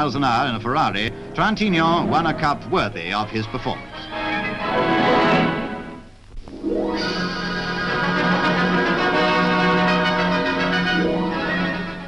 miles an hour in a Ferrari, Trintignant won a cup worthy of his performance.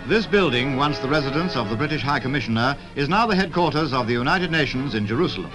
This building, once the residence of the British High Commissioner, is now the headquarters of the United Nations in Jerusalem.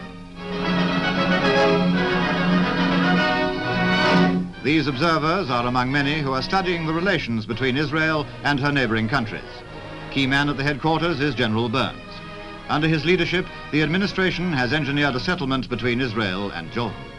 These observers are among many who are studying the relations between Israel and her neighboring countries. Key man at the headquarters is General Burns. Under his leadership, the administration has engineered a settlement between Israel and Jordan.